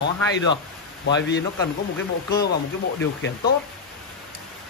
nó hay được bởi vì nó cần có một cái bộ cơ và một cái bộ điều khiển tốt.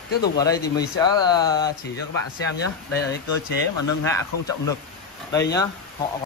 Tiếp tục ở đây thì mình sẽ ờ, chỉ cho các bạn xem nhé. Đây là cái cơ chế mà nâng hạ không trọng lực. Đây nhá họ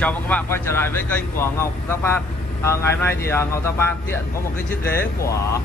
chào mừng các bạn quay trở lại với kênh của Ngọc Japan à, ngày hôm nay thì à, Ngọc Ngọc Ban tiện có một cái chiếc ghế của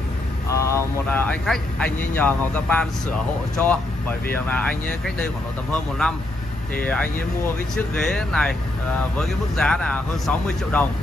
Ờ, một à, anh khách anh ấy nhờ Ngọc Japan sửa hộ cho bởi vì là anh ấy cách đây khoảng tầm hơn một năm. Thì anh ấy mua cái chiếc ghế này ờ, với cái mức giá là hơn 60 triệu đồng.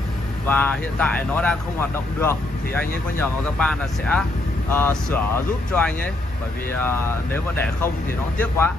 Và hiện tại nó đang không hoạt động được thì anh ấy có nhờ Ngọc Japan là sẽ uh, sửa giúp cho anh ấy. Bởi vì uh, nếu mà để không thì nó tiếc quá.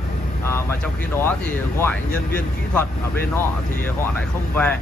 À, mà trong khi đó thì gọi nhân viên kỹ thuật ở bên họ thì họ lại không về.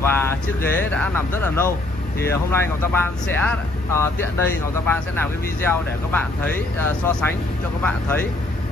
Và chiếc ghế đã nằm rất là lâu thì hôm nay Ngọc Gia Ban sẽ uh, tiện đây Ngọc Gia Ban sẽ làm cái video để các bạn thấy uh, so sánh cho các bạn thấy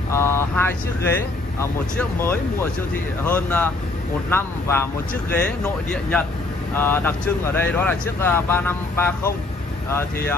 uh, hai chiếc ghế uh, một chiếc mới mua ở siêu thị hơn uh, một năm và một chiếc ghế nội địa Nhật uh, đặc trưng ở đây đó là chiếc uh, 3530 uh, thì uh,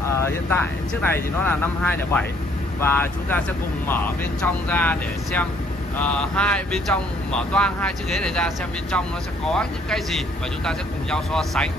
uh, hiện tại chiếc này thì nó là năm 207 và chúng ta sẽ cùng mở bên trong ra để xem uh, hai bên trong mở toang hai chiếc ghế này ra xem bên trong nó sẽ có những cái gì và chúng ta sẽ cùng nhau so sánh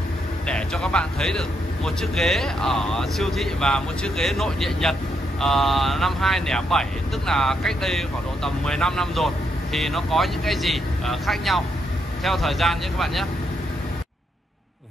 để cho các bạn thấy được một chiếc ghế ở siêu thị và một chiếc ghế nội địa Nhật uh, năm 2007 tức là cách đây khoảng độ tầm 15 năm rồi. Thì nó có những cái gì uh, khác nhau? Theo thời gian nhé các bạn nhé.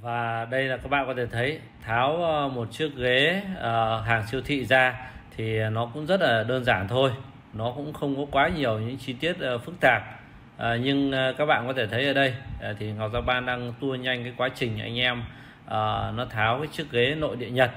Và đây là các bạn có thể thấy tháo ờ, một chiếc ghế uh, hàng siêu thị ra thì nó cũng rất là đơn giản thôi. Nó cũng không có quá nhiều những chi tiết uh, phức tạp à, nhưng à, các bạn có thể thấy ở đây à, thì Ngọc Gia Ban đang tua nhanh cái quá trình anh em à, nó tháo cái chiếc ghế nội địa Nhật.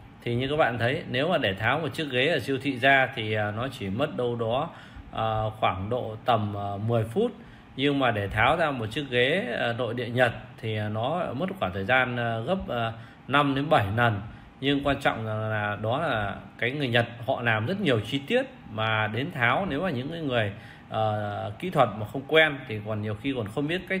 Thì như các bạn thấy nếu mà để tháo một chiếc ghế ở siêu thị ra thì à, nó chỉ mất đâu đó à, khoảng độ tầm à, 10 phút. Nhưng mà để tháo ra một chiếc ghế à, nội địa Nhật thì nó mất khoảng thời gian à, gấp à, 5 đến 7 lần. Nhưng quan trọng là, là đó là cái người Nhật họ làm rất nhiều chi tiết mà đến tháo nếu mà những người uh, kỹ thuật mà không quen thì còn nhiều khi còn không biết cách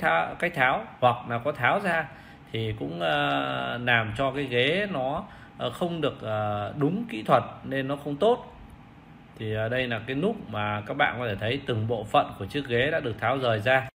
tháo cách tháo hoặc là có tháo ra thì cũng uh, làm cho cái ghế nó uh, không được uh, đúng kỹ thuật nên nó không tốt. Thì uh, đây là cái nút mà các bạn có thể thấy từng bộ phận của chiếc ghế đã được tháo rời ra.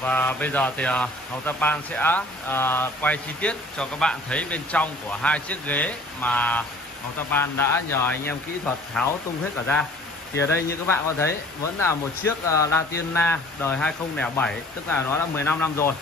Và bây giờ thì Hồng Tập Ban sẽ uh, quay chi tiết cho các bạn thấy bên trong của hai chiếc ghế mà Hồng Japan đã nhờ anh em kỹ thuật tháo tung hết cả ra thì ở đây như các bạn có thấy vẫn là một chiếc uh, Latina đời 2007 tức là nó đã 15 năm rồi.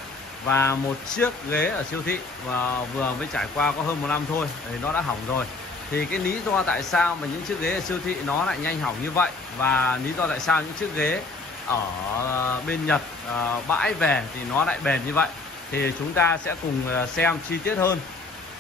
Và một chiếc ghế ở siêu thị và vừa mới trải qua có hơn một năm thôi thì nó đã hỏng rồi. Thì cái lý do tại sao mà những chiếc ghế ở siêu thị nó lại nhanh hỏng như vậy và lý do tại sao những chiếc ghế ở ờ, bên Nhật uh, bãi về thì nó lại bền như vậy thì chúng ta sẽ cùng xem chi tiết hơn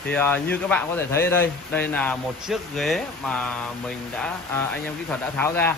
thì à, như các bạn có thể thấy ở đây đây là một chiếc ghế mà mình đã à, anh em kỹ thuật đã tháo ra.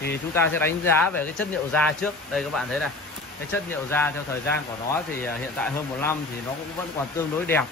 Thì chúng ta sẽ đánh giá về cái chất liệu da trước. Đây các bạn thấy này cái chất liệu da theo thời gian của nó thì à, hiện tại hơn một năm thì nó cũng vẫn còn tương đối đẹp.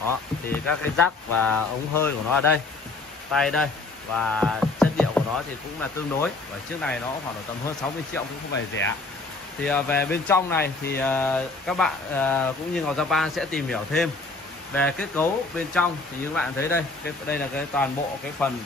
Đó thì các cái rắc và ống hơi của nó ở đây tay đây và chất liệu của nó thì cũng là tương đối. Và chiếc này nó khoảng tầm hơn 60 triệu cũng không phải rẻ. Thì à, về bên trong này thì à, các bạn à, cũng như Ngọc Japan sẽ tìm hiểu thêm về kết cấu bên trong thì như các bạn thấy đây cái đây là cái toàn bộ cái phần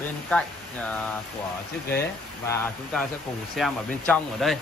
bên cạnh à, của chiếc ghế và chúng ta sẽ cùng xem ở bên trong ở đây.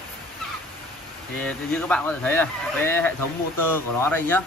Thì, thì như các bạn có thể thấy này cái hệ thống motor của nó đây nhá.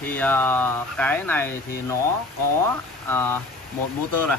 Thì uh, cái này thì nó có uh, một motor này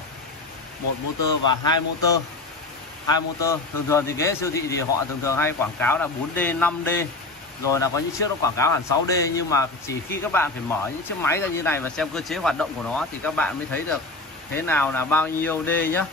một motor và hai motor. Hai motor thường thường thì ghế siêu thị thì họ thường thường hay quảng cáo là 4D 5D rồi là có những chiếc nó quảng cáo hẳn 6D nhưng mà chỉ khi các bạn phải mở những chiếc máy ra như này và xem cơ chế hoạt động của nó thì các bạn mới thấy được thế nào là bao nhiêu D nhá.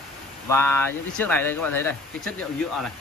Và những cái chiếc này đây, các bạn thấy đây, cái chất liệu nhựa này.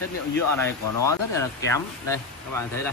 Chất liệu nhựa này của nó rất là kém. Đây, các bạn thấy đây.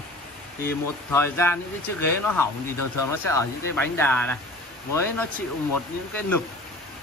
Thì một thời gian những cái chiếc ghế nó hỏng thì thường thường nó sẽ ở những cái bánh đà này. Với nó chịu một những cái nực,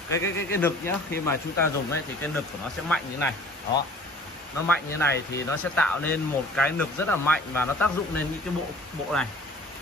cái cái cái cái nực nhá. Khi mà chúng ta dùng ấy thì cái nực của nó sẽ mạnh như này. Đó nó mạnh như này thì nó sẽ tạo nên một cái lực rất là mạnh và nó tác dụng lên những cái bộ bộ này.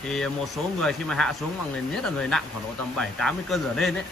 Thì một số người khi mà hạ xuống bằng nền nhất là người nặng khoảng độ tầm 7 80 cân trở lên ấy,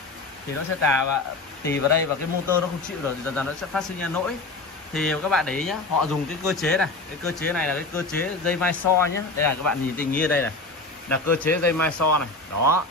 thì nó sẽ tà và tì vào đây và cái motor nó không chịu được dần dần nó sẽ phát sinh ra lỗi thì các bạn để ý nhá, họ dùng cái cơ chế này, cái cơ chế này là cái cơ chế dây mai so nhé đây là các bạn nhìn tình nghĩa đây này, là cơ chế dây mai so này. Đó.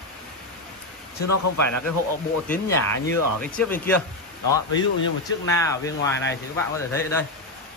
Chứ nó không phải là cái hộ, bộ tiến nhả như ở cái chiếc bên kia. Đó, ví dụ như một chiếc na ở bên ngoài này thì các bạn có thể thấy ở đây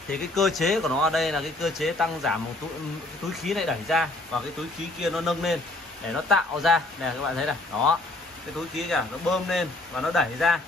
thì cái cơ chế của nó ở đây là cái cơ chế tăng giảm một túi cái túi khí này đẩy ra và cái túi khí kia nó nâng lên để nó tạo ra. Này các bạn thấy này, đó, cái túi khí kìa nó bơm lên và nó đẩy ra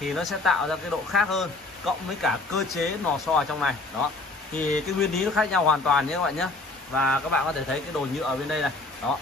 thì nó sẽ tạo ra cái độ khác hơn cộng với cả cơ chế nò xo ở trong này. Đó, thì cái nguyên lý nó khác nhau hoàn toàn nhé các bạn nhé. Và các bạn có thể thấy cái đồ nhựa ở bên đây này, đó.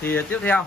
Thì tiếp theo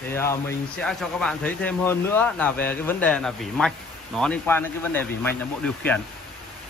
thì à, mình sẽ cho các bạn thấy thêm hơn nữa là về cái vấn đề là vỉ mạch. Nó liên quan đến cái vấn đề vỉ mạch là bộ điều khiển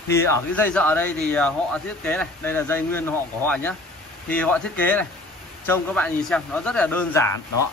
thì ở cái dây dợ đây thì à, họ thiết kế này đây là dây nguyên họ của họ nhá. Thì họ thiết kế này trông các bạn nhìn xem nó rất là đơn giản đó.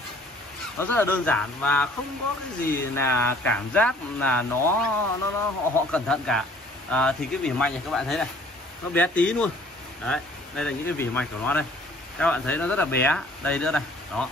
Nó rất là đơn giản và không có cái gì là cảm giác là nó nó, nó họ, họ cẩn thận cả. À, thì cái vỉ mạch này các bạn thấy này nó bé tí luôn. Đấy đây là những cái vỉ mạch của nó đây. Các bạn thấy nó rất là bé đây nữa này đó.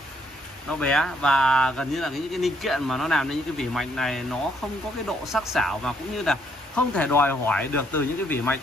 Nó bé và gần như là những cái linh kiện mà nó làm nên những cái vỉ mạch này nó không có cái độ sắc sảo và cũng như là không thể đòi hỏi được từ những cái vỉ mạch.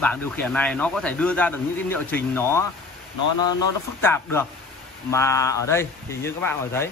Bảng điều khiển này nó có thể đưa ra được những cái liệu trình nó nó nó nó, nó phức tạp được. Mà ở đây thì như các bạn có thấy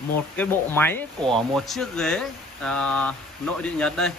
một cái bộ máy của một chiếc ghế uh, nội địa Nhật đây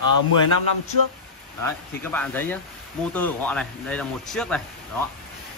à, uh, 15 năm trước. Đấy thì các bạn thấy nhé motor của họ này đây là một chiếc này đó.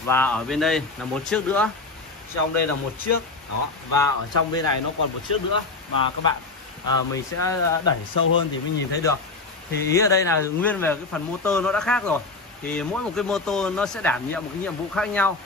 Và ở bên đây là một chiếc nữa trong đây là một chiếc đó. Và ở trong bên này nó còn một chiếc nữa mà các bạn à, mình sẽ đẩy sâu hơn thì mới nhìn thấy được. Thì ý ở đây là nguyên về cái phần motor nó đã khác rồi. Thì mỗi một cái motor nó sẽ đảm nhiệm một cái nhiệm vụ khác nhau.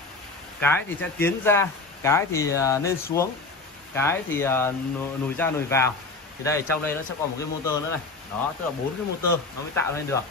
Cái thì sẽ tiến ra cái thì à, lên xuống cái thì à, nồi nùi ra nùi vào. Thì đây trong đây nó sẽ còn một cái motor nữa này. Đó tức là bốn cái motor nó mới tạo lên được.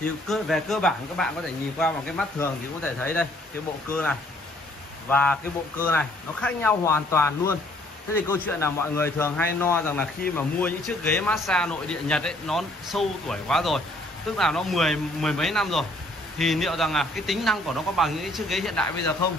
Thì cơ, về cơ bản các bạn có thể nhìn qua bằng cái mắt thường thì có thể thấy đây cái bộ cơ này. Và cái bộ cơ này nó khác nhau hoàn toàn luôn thế thì câu chuyện là mọi người thường hay no rằng là khi mà mua những chiếc ghế massage nội địa nhật ấy nó sâu tuổi quá rồi. Tức là nó mười mười mấy năm rồi. Thì liệu rằng là cái tính năng của nó có bằng những chiếc ghế hiện đại bây giờ không?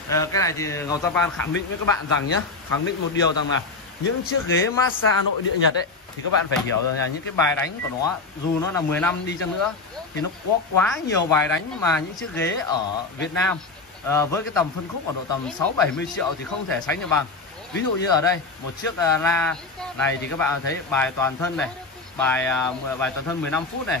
À, cái này thì Ngọc Japan khẳng định với các bạn rằng nhé khẳng định một điều rằng là những chiếc ghế massage nội địa nhật ấy thì các bạn phải hiểu rằng là những cái bài đánh của nó dù nó là 10 năm đi chăng nữa thì nó có quá nhiều bài đánh mà những chiếc ghế ở Việt Nam à, với cái tầm phân khúc ở độ tầm 6 70 triệu thì không thể sánh được bằng ví dụ như ở đây một chiếc à, uh, la này thì các bạn thấy bài toàn thân này bài uh, bài toàn thân 15 phút này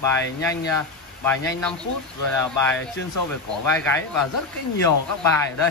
bài nhanh uh, bài nhanh 5 phút rồi là bài chuyên sâu về cổ vai gáy và rất cái nhiều các bài ở đây.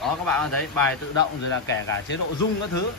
Đó các bạn thấy bài tự động rồi là kể cả chế độ rung các thứ.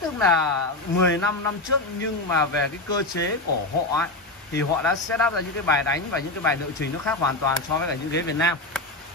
Tức là 10 năm năm trước nhưng mà về cái cơ chế của họ ấy, thì họ đã set up ra những cái bài đánh và những cái bài liệu trình nó khác hoàn toàn so với cả những ghế Việt Nam.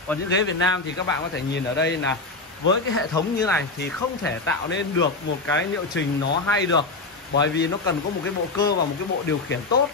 Còn những ghế Việt Nam thì các bạn có thể nhìn ở đây là với cái hệ thống như này thì không thể tạo nên được một cái liệu trình nó hay được. Bởi vì nó cần có một cái bộ cơ và một cái bộ điều khiển tốt.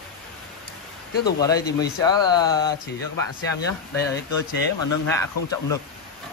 Tiếp tục ở đây thì mình sẽ ờ, chỉ cho các bạn xem nhé. Đây là cái cơ chế mà nâng hạ không trọng lực.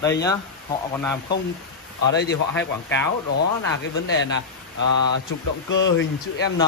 Đây nhá họ còn làm không. Ở đây thì họ hay quảng cáo đó là cái vấn đề là à, trục động cơ hình chữ N.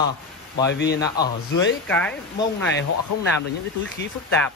Bởi vì là ở dưới cái mông này họ không làm được những cái túi khí phức tạp.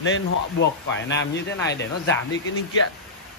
Nên họ buộc phải làm như thế này để nó giảm đi cái linh kiện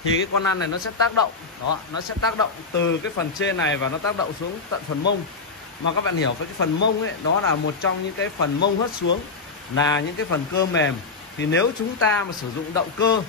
thì cái con ăn này nó sẽ tác động đó nó sẽ tác động từ cái phần trên này và nó tác động xuống tận phần mông. Mà các bạn hiểu với cái phần mông ấy đó là một trong những cái phần mông hất xuống là những cái phần cơ mềm. Thì nếu chúng ta mà sử dụng động cơ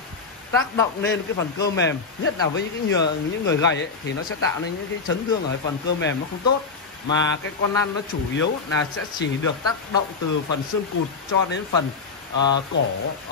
tác động lên cái phần cơ mềm nhất là với những cái người những người gầy ấy, thì nó sẽ tạo nên những cái chấn thương ở phần cơ mềm nó không tốt. Mà cái con lăn nó chủ yếu là sẽ chỉ được tác động từ phần xương cụt cho đến phần uh, cổ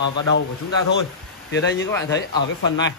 uh, và đầu của chúng ta thôi. Thì đây như các bạn thấy ở cái phần này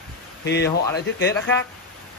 thì họ lại thiết kế đã khác.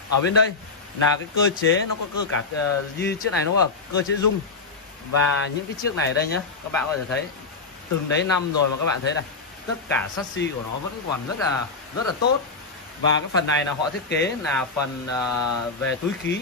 Ở bên đây là cái cơ chế nó có cơ cả uh, như chiếc này đúng không? Cơ chế rung và những cái chiếc này đây nhá các bạn có thể thấy từng đấy năm rồi mà các bạn thấy này tất cả sassy của nó vẫn còn rất là rất là tốt. Và cái phần này là họ thiết kế là phần uh, về túi khí.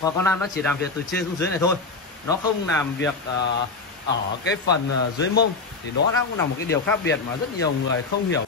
Và con Nam nó chỉ làm việc từ trên xuống dưới này thôi. Nó không làm việc uh, ở cái phần uh, dưới mông. Thì đó cũng là một cái điều khác biệt mà rất nhiều người không hiểu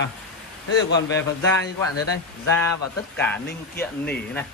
thế thì còn về phần da như các bạn thấy đây da và tất cả linh kiện nỉ này.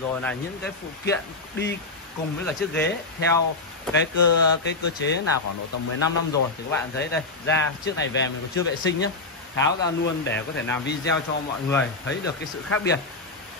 Rồi là những cái phụ kiện đi cùng với cả chiếc ghế theo cái cơ cái cơ chế là khoảng độ tầm 15 năm rồi thì các bạn thấy đây ra chiếc này về mình còn chưa vệ sinh nhé tháo ra luôn để có thể làm video cho mọi người thấy được cái sự khác biệt.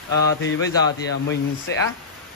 À, thì bây giờ thì à, mình sẽ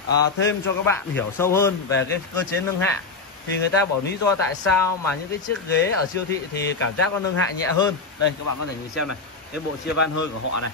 à, thêm cho các bạn hiểu sâu hơn về cái cơ chế nâng hạ. Thì người ta bảo lý do tại sao mà những cái chiếc ghế ở siêu thị thì cảm giác nó nâng hạ nhẹ hơn. Đây các bạn có thể nhìn xem này cái bộ chia van hơi của họ này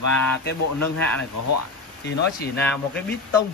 và cái bộ nâng hạ này của họ thì nó chỉ là một cái bít tông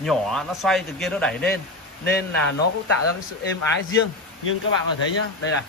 nhỏ nó xoay từ kia nó đẩy lên nên là nó cũng tạo ra cái sự êm ái riêng. Nhưng các bạn có thấy nhá đây là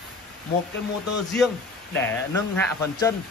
một cái motor riêng để nâng hạ phần chân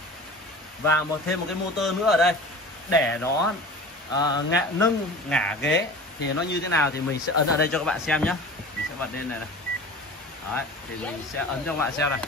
và một thêm một cái motor nữa ở đây để nó uh, ngạ, nâng ngả ghế. Thì nó như thế nào thì mình sẽ ấn ở đây cho các bạn xem nhé mình sẽ bật lên này này. Đấy, thì mình sẽ ấn cho các bạn xem này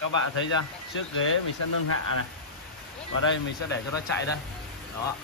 các bạn thấy chưa? Trước ghế mình sẽ nâng hạ này. Và đây mình sẽ để cho nó chạy đây. Đó.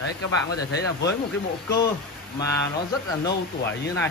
Đấy các bạn có thể thấy là với một cái bộ cơ mà nó rất là lâu tuổi như này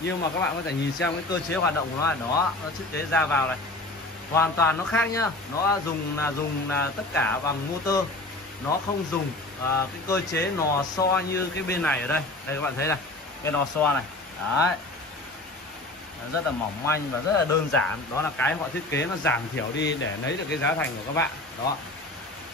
nhưng mà các bạn có thể nhìn xem cái cơ chế hoạt động của nó là đó nó thiết kế ra vào này. Hoàn toàn nó khác nhá. Nó dùng là dùng là tất cả bằng motor. Nó không dùng à, cái cơ chế nò so như cái bên này ở đây. Đây các bạn thấy này. Cái nò so này. Đấy rất là mỏng manh và rất là đơn giản. Đó là cái họ thiết kế nó giảm thiểu đi để lấy được cái giá thành của các bạn. Đó.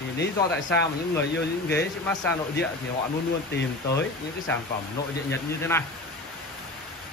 Thì lý do tại sao mà những người yêu những ghế massage nội địa thì họ luôn luôn tìm tới những cái sản phẩm nội địa nhật như thế này.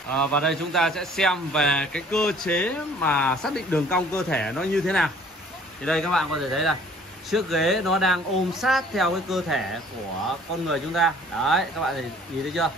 À, và đây chúng ta sẽ xem về cái cơ chế mà xác định đường cong cơ thể nó như thế nào. Thì đây các bạn có thể thấy là chiếc ghế nó đang ôm sát theo cái cơ thể của con người chúng ta. Đấy các bạn nhìn thấy chưa?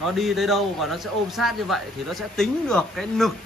Nó đi tới đâu và nó sẽ ôm sát như vậy thì nó sẽ tính được cái nực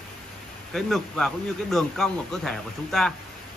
cái nực và cũng như cái đường cong của cơ thể của chúng ta.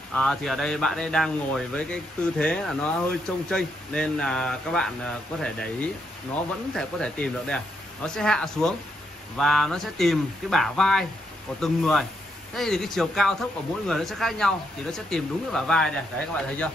À, thì ở đây bạn ấy đang ngồi với cái tư thế là nó hơi trông chênh nên là các bạn à, có thể để ý nó vẫn thể có thể tìm được đây à. nó sẽ hạ xuống và nó sẽ tìm cái bả vai của từng người. Thế thì cái chiều cao thấp của mỗi người nó sẽ khác nhau thì nó sẽ tìm đúng cái bả vai này đấy các bạn thấy chưa?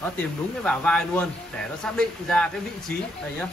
Nó tìm đúng cái bả vai luôn để nó xác định ra cái vị trí đây nhá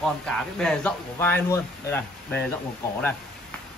còn cả cái bề rộng của vai luôn. Đây này, bề rộng của cổ này.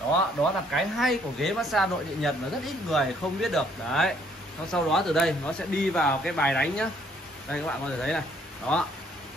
Đó đó là cái hay của ghế massage nội địa nhật mà rất ít người không biết được. Đấy, sau đó từ đây, nó sẽ đi vào cái bài đánh nhá. Đây, các bạn có thể thấy này. Đó,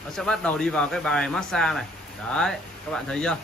nó sẽ bắt đầu đi vào cái bài massage này. Đấy, các bạn thấy chưa?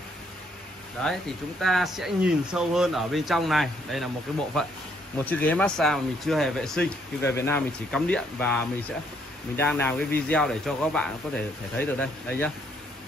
Đấy, thì chúng ta sẽ nhìn sâu hơn ở bên trong này. Đây là một cái bộ phận, một chiếc ghế massage mà mình chưa hề vệ sinh. Khi về Việt Nam mình chỉ cắm điện và mình sẽ, mình đang làm cái video để cho các bạn có thể thể thấy được đây. Đây nhá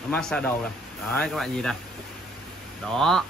nó massage đầu này. Đấy, các bạn nhìn này. Đó.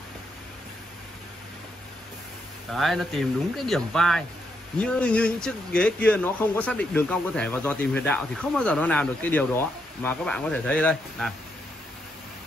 Đấy, nó tìm đúng cái điểm vai. Như như những chiếc ghế kia nó không có xác định đường cong cơ thể và dò tìm huyệt đạo thì không bao giờ nó làm được cái điều đó. Mà các bạn có thể thấy đây, này.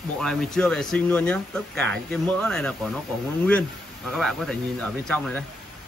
Bộ này mình chưa vệ sinh luôn nhé. tất cả những cái mỡ này là của nó, của nguyên. Và các bạn có thể nhìn ở bên trong này đây.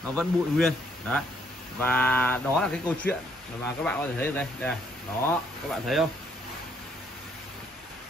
Nó vẫn bụi nguyên. Đấy. Và đó là cái câu chuyện mà các bạn có thể thấy ở đây. Đây, đó. Các bạn thấy không?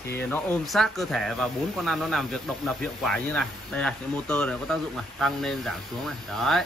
Thì nó ôm sát cơ thể và bốn con ăn nó làm việc độc lập hiệu quả như này. Đây là cái motor này có tác dụng này, tăng lên, giảm xuống này. Đấy.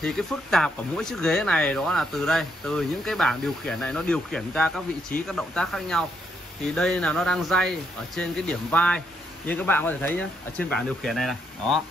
Thì cái phức tạp của mỗi chiếc ghế này đó là từ đây, từ những cái bảng điều khiển này, nó điều khiển ra các vị trí, các động tác khác nhau. Thì đây là nó đang dây ở trên cái điểm vai. Như các bạn có thể thấy nhé ở trên bảng điều khiển này này. Đó.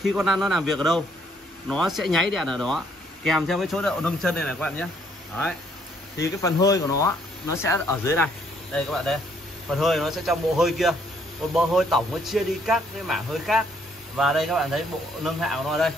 Khi con ăn nó làm việc ở đâu, nó sẽ nháy đèn ở đó, kèm theo cái chỗ đậu nâng chân này này các bạn nhé đấy. Thì cái phần hơi của nó nó sẽ ở dưới này. Đây các bạn đây phần hơi nó sẽ trong bộ hơi kia. Một bộ hơi tổng, nó chia đi các cái mảng hơi khác. Và đây các bạn thấy bộ nâng hạ của nó ở đây.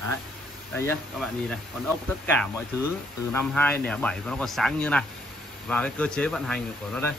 Đấy, đây nhé các bạn nhìn này. Còn ốc tất cả mọi thứ từ năm 2007 và nó còn sáng như này. Và cái cơ chế vận hành của nó đây.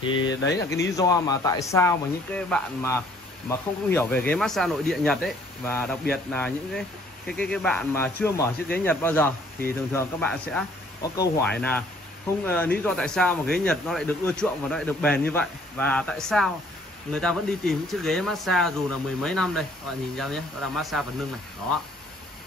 Thì đấy là cái lý do mà tại sao mà những cái bạn mà mà không không hiểu về ghế massage nội địa Nhật ấy. Và đặc biệt là những cái cái cái cái bạn mà chưa mở chiếc ghế Nhật bao giờ. Thì thường thường các bạn sẽ có câu hỏi là không ờ, lý do tại sao mà ghế Nhật nó lại được ưa chuộng và nó lại được bền như vậy? Và tại sao người ta vẫn đi tìm những chiếc ghế massage dù là mười mấy năm đây? Các bạn nhìn ra nhé nó là massage phần lưng này. Đó.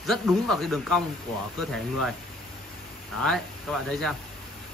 Rất đúng vào cái đường cong của cơ thể người. Đấy, các bạn thấy chưa?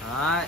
Đấy.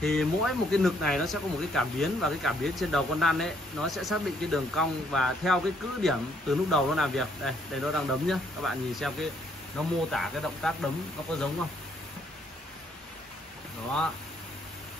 Thì mỗi một cái nực này nó sẽ có một cái cảm biến và cái cảm biến trên đầu con đan ấy, nó sẽ xác định cái đường cong và theo cái cứ điểm từ lúc đầu nó làm việc. Đây đây nó đang đấm nhá. Các bạn nhìn xem cái, nó mô tả cái động tác đấm nó có giống không? Đó.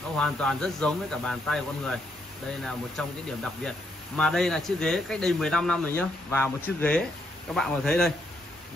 Nó hoàn toàn rất giống với cả bàn tay của con người. Đây là một trong những điểm đặc biệt. Mà đây là chiếc ghế cách đây 15 năm rồi nhá. Và một chiếc ghế các bạn có thấy đây.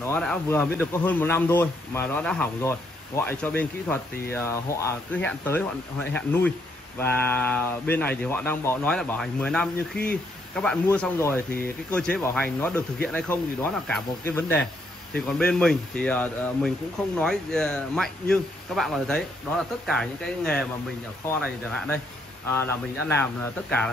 Nó đã vừa biết được có hơn một năm thôi mà nó đã hỏng rồi. Gọi cho bên kỹ thuật thì à, họ cứ hẹn tới họ, họ hẹn nuôi. Và bên này thì họ đang bỏ nói là bảo hành 10 năm. Nhưng khi các bạn mua xong rồi thì cái cơ chế bảo hành nó được thực hiện hay không thì đó là cả một cái vấn đề thì còn bên mình thì uh, mình cũng không nói uh, mạnh nhưng các bạn có thể thấy đó là tất cả những cái nghề mà mình ở kho này chẳng hạn đây. À, là mình đã làm tất cả là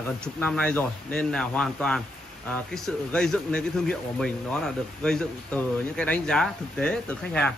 gần chục năm nay rồi nên là hoàn toàn à, cái sự gây dựng nên cái thương hiệu của mình nó là được gây dựng từ những cái đánh giá thực tế từ khách hàng.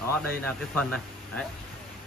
Đó đây là cái phần này. Đấy.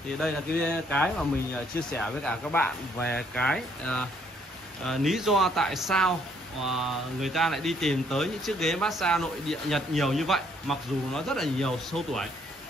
Thì đây là cái cái mà mình chia sẻ với cả các bạn về cái uh, uh, lý do tại sao Ờ, người ta lại đi tìm tới những chiếc ghế massage nội địa Nhật nhiều như vậy mặc dù nó rất là nhiều sâu tuổi.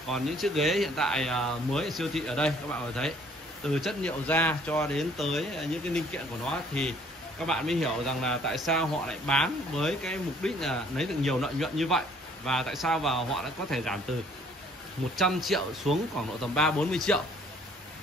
Còn những chiếc ghế hiện tại ờ, mới ở siêu thị ở đây các bạn có thấy từ chất liệu da cho đến tới ờ, những cái linh kiện của nó thì các bạn mới hiểu rằng là tại sao họ lại bán với cái mục đích là lấy được nhiều lợi nhuận như vậy và tại sao vào họ đã có thể giảm từ 100 triệu xuống khoảng độ tầm 3 40 triệu.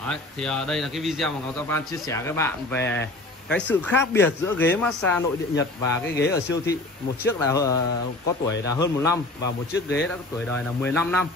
Đấy, thì đây là cái video mà Ngọc Giao Ban chia sẻ với các bạn về cái sự khác biệt giữa ghế massage nội địa Nhật và cái ghế ở siêu thị một chiếc là uh, có tuổi là hơn một năm và một chiếc ghế đã có tuổi đời là 15 năm.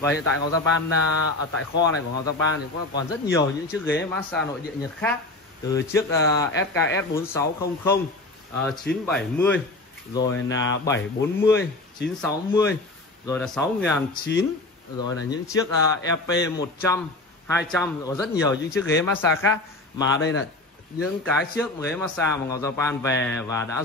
Và hiện tại Ngọc Japan uh, ở tại kho này của Ngọc Japan thì có còn rất nhiều những chiếc ghế massage nội địa Nhật khác từ chiếc uh, SKS 4600 uh, 970 rồi là 740 960 rồi là 6009 rồi là những chiếc uh, EP 100 200 rồi có rất nhiều những chiếc ghế massage khác. Mà đây là những cái chiếc ghế massage mà Ngọc Japan về và đã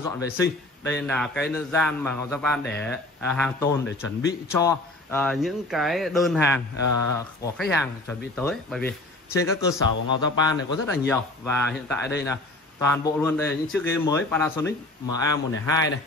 dọn vệ sinh. Đây là cái gian mà Ngọc Japan để à, hàng tồn để chuẩn bị cho à, những cái đơn hàng à, của khách hàng chuẩn bị tới. Bởi vì trên các cơ sở của Ngọc Japan này có rất là nhiều và hiện tại đây là toàn bộ luôn đây là những chiếc ghế mới Panasonic MA102 này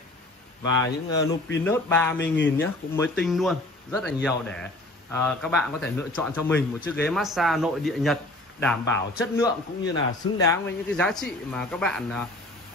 và những uh, Nupinus 30.000 nhé cũng mới tinh luôn. Rất là nhiều để uh, các bạn có thể lựa chọn cho mình một chiếc ghế massage nội địa Nhật đảm bảo chất lượng cũng như là xứng đáng với những cái giá trị mà các bạn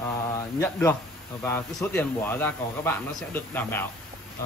uh, nhận được. Và cái số tiền bỏ ra của các bạn nó sẽ được đảm bảo.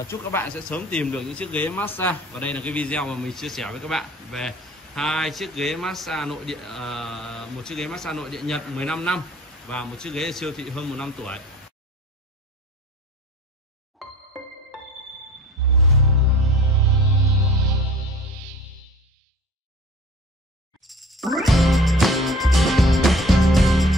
Uh, chúc các bạn sẽ sớm tìm được những chiếc ghế massage. Và đây là cái video mà mình chia sẻ với các bạn về hai chiếc ghế massage nội địa uh, một chiếc ghế massage nội địa Nhật 15 năm và một chiếc ghế siêu thị hơn một năm tuổi.